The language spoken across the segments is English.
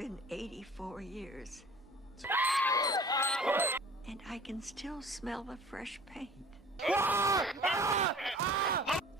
been 84 years. And I can still smell the fresh paint.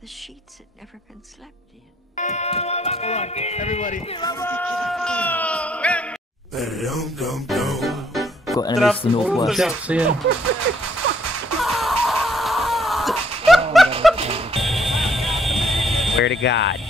The sheets had never been slept in. Everybody. Got enemies to the northwest. So yeah. Swear to God.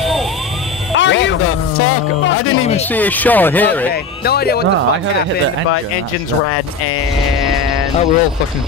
Oh. Are you? the fuck? I didn't even see a shot hear Okay, it. no idea what the fuck I heard hit happened, the but engine's red and Oh, we're all fucking.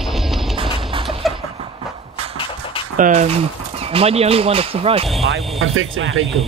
Um, am I the only one that survived? I will I'm fixing slap Pinkle.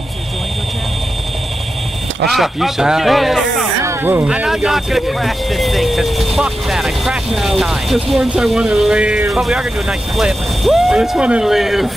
I'll slap you, sir. Whoa. And I'm not gonna crash this thing, cause fuck that, I crashed many times. Just once I want to live. But we are gonna do a nice flip. I just want to live.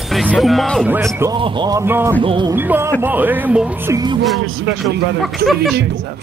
Special brother clearly shows up.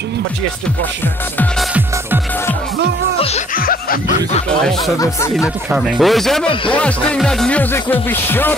I should have seen it coming. Who's ever blasting that music will be shot!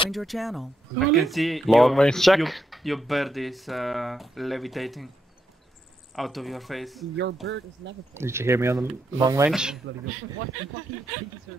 Find your channel. I can see Long your, range check. Your, your bird is uh, levitating out of your face. Your bird is levitating. Did you hear me on the long range? What the fuck is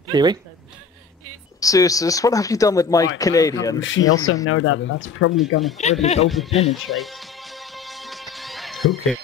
Kiwi? Susus, what have you done with my Right, Canadian? You also know that that's probably gonna further over-penetrate. Okay.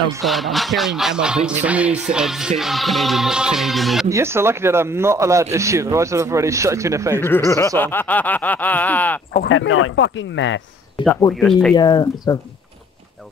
Oh god, I'm carrying ammo. I think somebody needs to educate on Canadian what Canadian is. You're so lucky that I'm not allowed to shoot, otherwise I'd have already shot you in the face. It's a song. Oh, he made a fucking mess. That would US be, uh, so,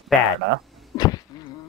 Bad.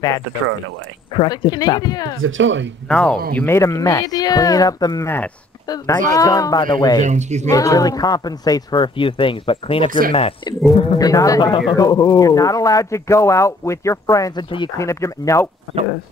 Bad the drone away. corrective tap. It's a toy. No, you made a mess. Canadian. Clean up the mess. Nice done, by the way. Jones, It really compensates for a few things, but clean up your mess. Oh. You're not, allowed to go, you're not allowed to go out with your friends until you clean up your. mess. Nope. Yes.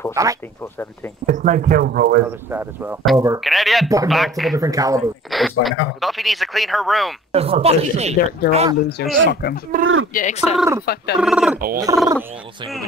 Full 16, full 17. It's my kill, bro. Other side as well. Over. Canadian, But multiple different calibers by now. Sophie needs to clean her room. They're, they're all losers, fuck 'em. Yeah, exactly. Fuck that.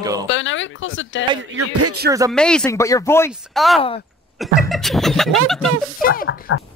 Go. But now we're close to death. Your picture is amazing, but your voice, ah!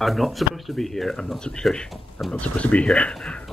I'm not supposed to be here. I'm not supposed. Shush. I'm not supposed to be here.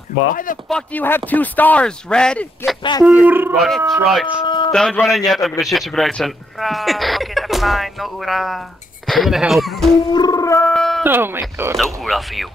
Why the fuck do you have two stars, Red? Get back here, you bitch! right. Don't run in yet. I'm gonna shoot you protection. okay, never mind. No ura. I'm gonna help. Oh my god. No ura for you.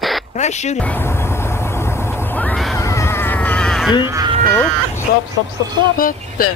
Can I shoot him? Oh, stop, stop, stop, stop! What the?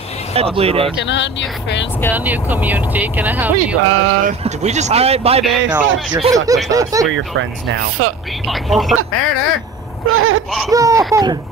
Edwin. Can I have new friends? Can I have new community? Can I have new? Uh, Did we just- Alright, bye, base. No, you're stuck with us. We're your friends now. Fuck. Mariner!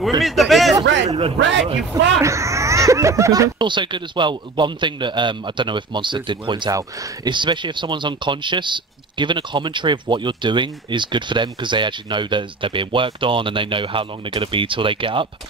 we missed the best! Red! Red, you fuck! also good as well. One thing that um, I don't know if Monster did point out, especially if someone's unconscious, giving a commentary of what you're doing is good for them because they actually know that they're being worked on and they know how long they're going to be till they get up.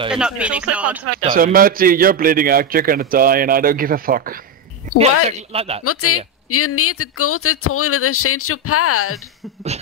So, They're not being ignored. So, Murty, you're bleeding out, you're gonna die, and I don't give a fuck. yeah, What? exactly like that. Mutti, Yeah. you need to go to the toilet and change your pad.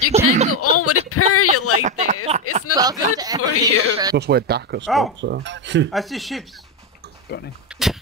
You can't go on with a period like this. It's not good for you. That's where Daka's Oh. got, so. I see ships.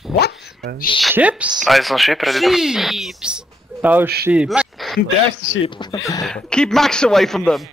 What? Ships? Ah, I some ship ready. Sheeps. Oh, sheep. There's the sheep. Keep Max away from them.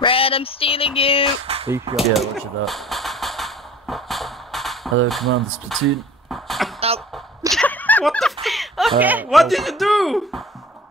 Red, I'm stealing you. Yeah, watch that. Hello, Commander Platoon. What the? F- Okay. what did you do? I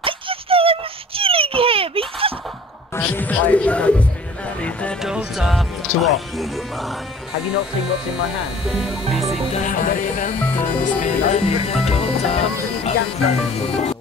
just said I'm stealing him. He's just. To what? Have you not seen what's in my hand?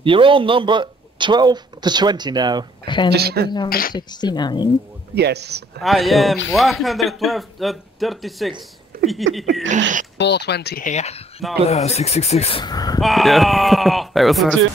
You're all number 12 to 20 now. Fantasy number 69. Yes. I am 112, uh, 36. 420 here. no. Uh, 666. Ah! That was Platoon.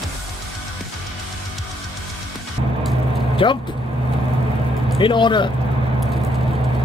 Jump. In order.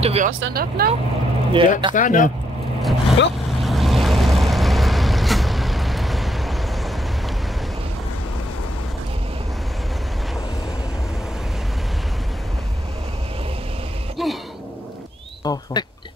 Do we all stand up now? Yeah. Stand up.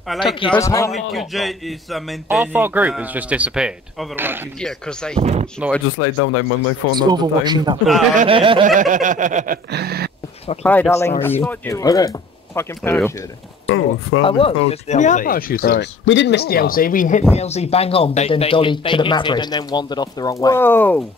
I like Tucky, how half- only QJ is uh, maintaining. Half our group has uh, just disappeared. Overwatching. Yeah, because they. No, I just laid down. I'm on my phone all the Overwatching time. that Ah, okay. Fucking Hi, pissed darling. Are you? Okay. Fucking There we go. parachute. Oh, I was. We have parachuters. We didn't miss the LZ. We hit the LZ bang on, but then Dolly couldn't map race. then wandered off the wrong way. Whoa!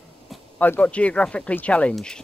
I got geographically challenged.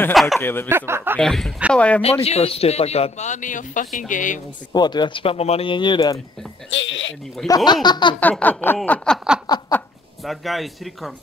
okay, let me stop. Oh, I have money you for shit like that. your money on fucking games. What? Did I spend my money on you then? Anyway. Oh, oh, oh, oh. That guy is Recon.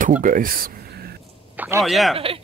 Two guys. Oh yeah.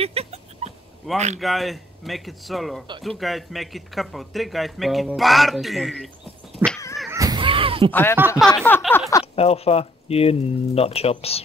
One guy make it solo. Two guys make it couple. Three guys make it party. Alpha, you nut chops.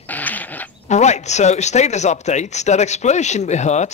Right, so status update. That explosion we heard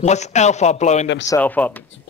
was Alpha blowing themselves up.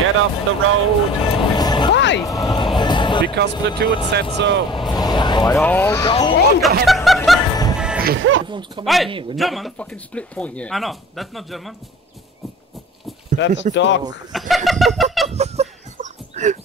Get off the road! Why? Because Platoon said so. Oh, oh, Everyone's coming hey, here. We're German. not at the fucking split point yet. I know. That's not German. That's dog.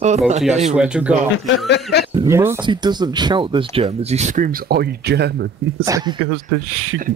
Moti, I swear to God. Marty doesn't shout there's Germans, he screams, Oi, Germans, and goes to shoot.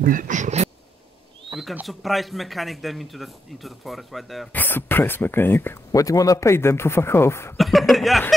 We can surprise mechanic them into the into the forest right there. Surprise mechanic. What do you wanna pay them to fuck off? yeah.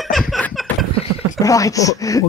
Right,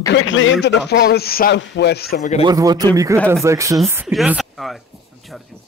quickly into the forest southwest, and we're gonna. World War II microtransactions. Yeah. Alright, I'm charging.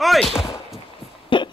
Oi!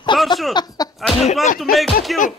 Don't shoot! I just want to make a kill!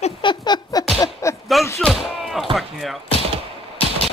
Don't shoot! Oh, fucking hell.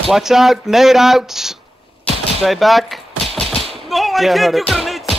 Watch out! Nade out! Stay back. No, I Yeah, hate heard you it. grenades!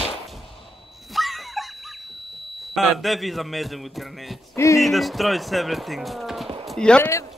Ah, Dev is amazing with grenades. He destroys everything. Yep.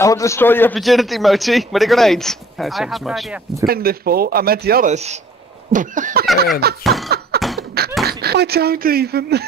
I will destroy your virginity, Moti, with the grenades. I have an idea. In the full, I meant the others. I don't even.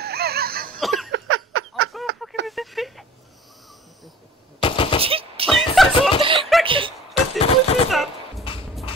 Jesus, what the heck? What did do that?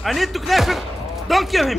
I need to knife him! Don't kill him!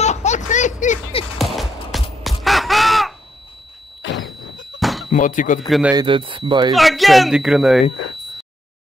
Moti got grenaded by Again! Sandy Grenade.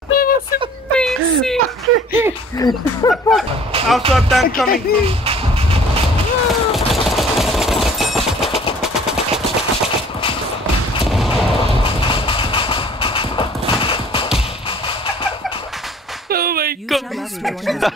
That was amazing! Also a tank coming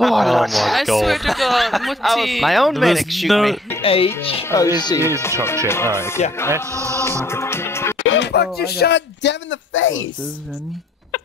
Oh I oh swear to God, Mutti. My own There was medic shoot no- me. H O C. It is a truck shit. Alright. Yeah. Fuck, you oh, shot Dev in the face!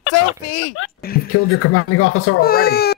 Sophie! You killed your commanding officer already.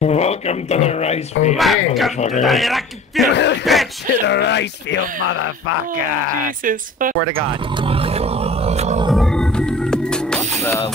Welcome to the rice field. Okay. Welcome to the Iraqi field, bitch! To the rice field, motherfucker! Oh, Jesus, fuck. Swear to God.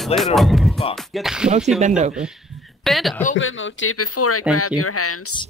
later, fuck. Get Moti, bend over. Bend over, Moti, before I Thank grab you. your hands.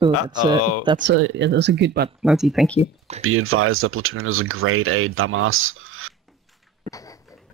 Oh, that's a that's a yeah, that's a good butt, Moti. Thank you. Be advised that Platoon is a grade A dumbass.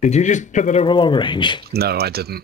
Did you just put that over long range? No, I didn't.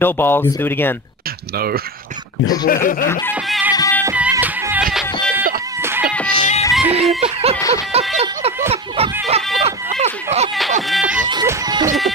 No balls, do it again. No.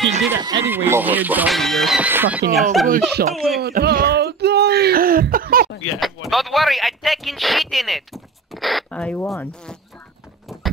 you did that anyway, oh, near Dolly, you're fucking oh, absolutely shot. Oh. Don't worry, I'm taking shit in it. I won.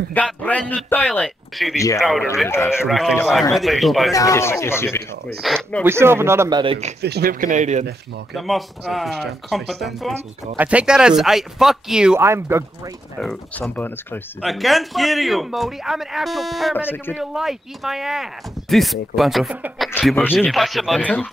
Got brand new toilet. See these Yeah, proud I wanna do uh, that. Iraqi Oh, flag medic. replaced by No. No, We still have another medic. We have Canadian. The most uh, competent one? I take that as I fuck you. I'm a great man. Oh, sunburn is close to I can't hear you, you! Modi. I'm an actual paramedic in good. real life. Eat my ass. This bunch of people Moji, here. get back in line.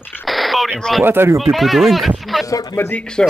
What are you people doing? Suck my dick, sir.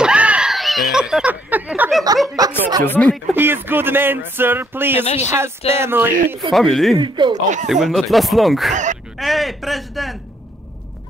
Excuse me? He is good man, sir. Please, he has family. Family? Oh, they will not last long. Hey, President!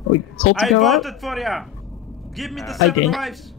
We told to I go out. voted for ya! Give me the I seven didn't. wives!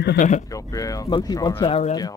Moti wants our end.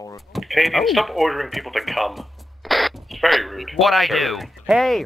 Canadian, stop ordering people to come. It's very rude. What I do? Hey,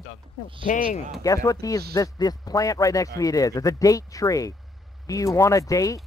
King. Guess what? These this this plant right next to me it is. It's a date tree. Do you want a date?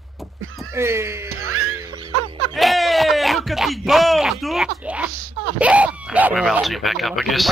Hey, hey! look at these balls, dude! We're mounting back up, I guess.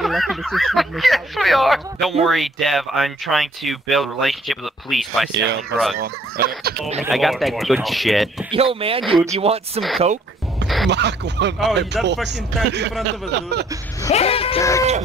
You're lucky this is Yes, we are. Don't worry, Dev. I'm trying to build a relationship with the police by selling drugs. Oh, I got that good oh, shit. Yo, man, you, you want some coke? Mark one. Oh, that fucking tank in front of us, dude.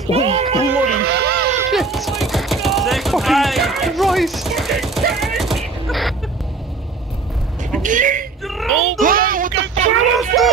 Oh, Bloody Say goodbye. Christ!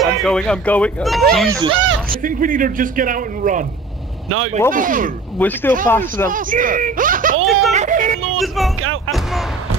I'm going, I'm going. Jesus. I think we need to just get out and run. No, Well, we- we're still faster than. Oh, Lord, go out.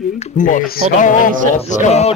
Let's Hold on, let's go.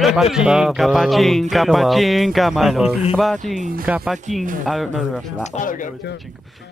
Kapachinka, pachinka, pachinka, my lord. Kapachinka, pachinka. I don't know the rest of that.